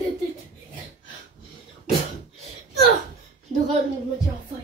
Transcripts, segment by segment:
de tête. De je tiens en face.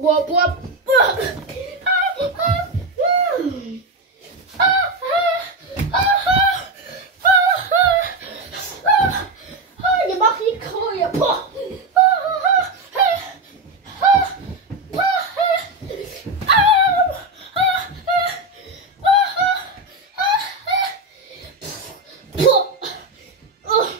我我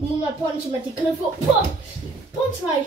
mumma punch him at the cliff. Oh, punch, punch my.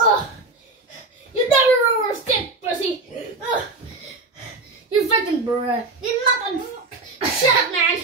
Uh, you never roll stick, pussy. Uh, you fucking bruh. You fucking shut up, man.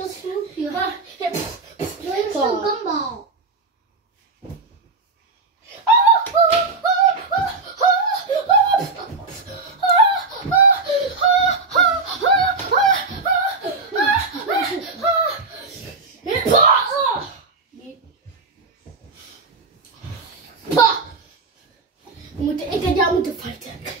down with the fighter.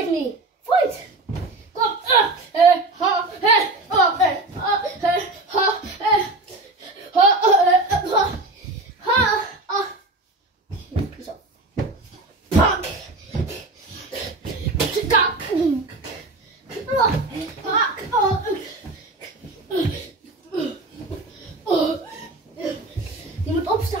Je moet opstaan.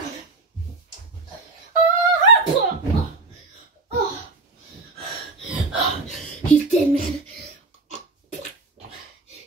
Ah, He's dead, ah. man.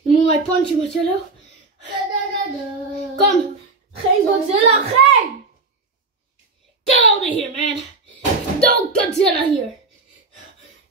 Je moet mij punchen, Marcello. Kom, geen Godzilla, geen! Get over here, man. Don't Godzilla hier.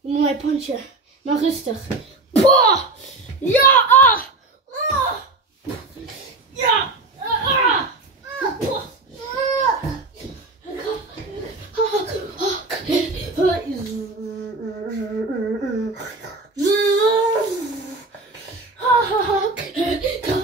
Je moet mij punchen, maar rustig. 破呀啊啊呀啊啊！破啊啊啊啊啊啊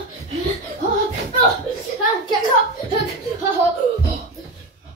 啊啊啊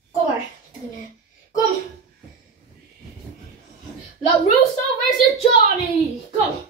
啊啊啊啊 La Russo versus Johnny. Go.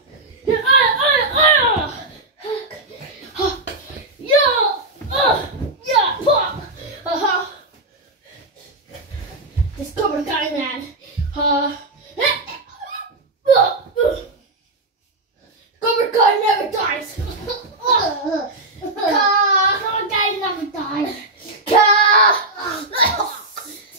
Yeah, uh, uh. uh. Yeah, uh, yeah, pop. Uh huh. Discover guy man. Uh.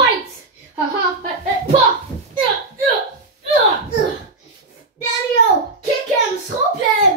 fight! Ha ha! ha. Daniel, kick him, slap him!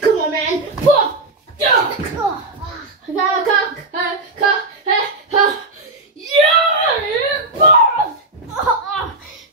Come on, man! Puff! Uh. Uh, yeah! Now, cock, cock, yeah!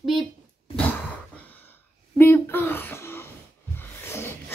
Beep, beep.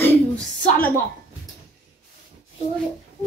You son of a.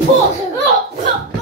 Puff!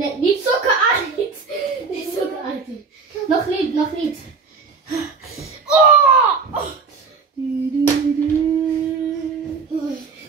Nee, niet sokken uit. Niet sokken uit. Nog niet, nog niet. Oh!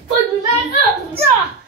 Put me man up. Ja.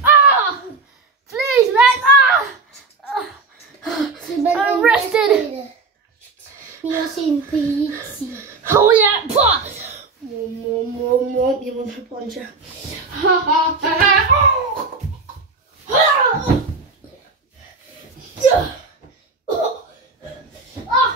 Ah! Please, man. Ah! Ben Arrested. Niet als in politie. Oh ja, pa! Mom, mom, mom, mom. Je moet me punchen. Ha, ha, ha, ha. Oh. Ah. Ja. Oh. Ah.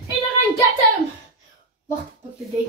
Iedereen get hem! Wacht,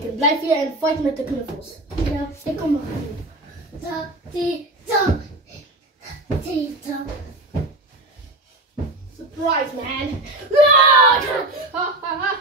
deken. Blijf hier en fight met de knuffels. Ja, Ik kom. Ti, ta. Surprise, man. Ah. Ha, ha, ha.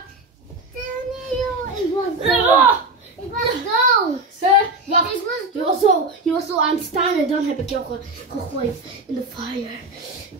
Daniel, ik was dood. Ah. Ik was dood. Sir, wacht. Ik was Je was, zo, je was zo aan het staan en dan heb ik jou ge- gegooid in de fire.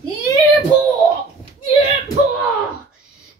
Yeepaw! Yeepaw!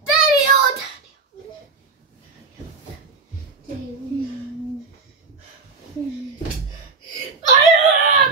Daddy, oh daddy. Ah!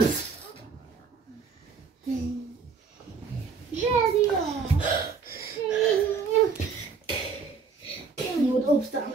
Je moet opstaan.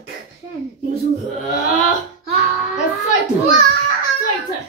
Je moet zo... En. Fighten.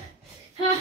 Ha,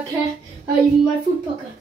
Oké. Ah, je moet mijn voet pakken.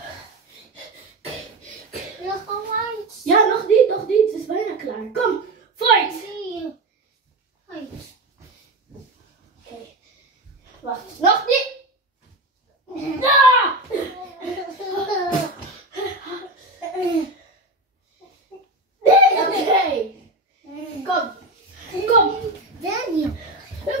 What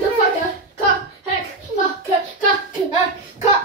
the fuck? Cut, heck, cut, cut, cut, cut.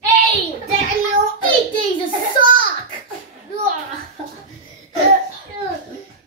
Hey, Daniel, eat these a sock.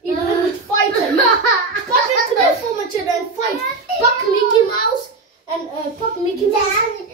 You don't fight him. Cut into the formature and fight. Fuck Mickey Mouse and uh, fuck Mickey Mouse.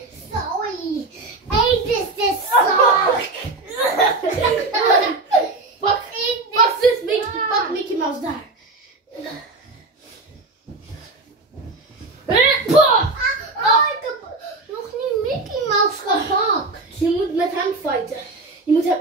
Met hem fighten. Je moet hem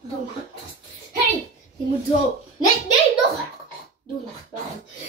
doen. Hey, je moet zo. Nee, nee, nog. Doe nog.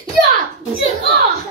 Ja! ja. Ah.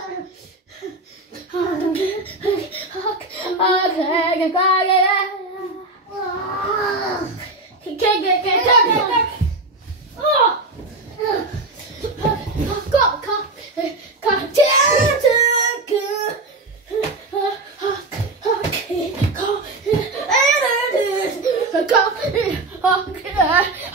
Kijk, kijk, kijk, kijk,